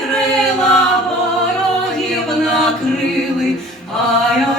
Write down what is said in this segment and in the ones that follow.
крила ворогів накрили, а Йордан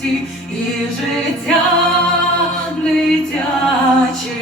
житті і життя дитячі,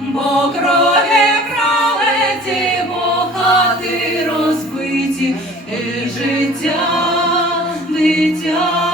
бо крові пролеті, бо хати розбиті, і життя дитячі.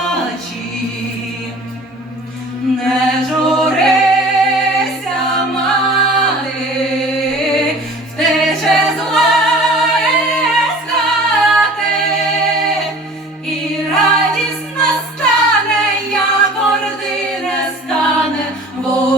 more.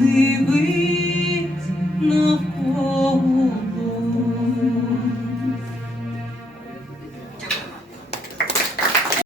ти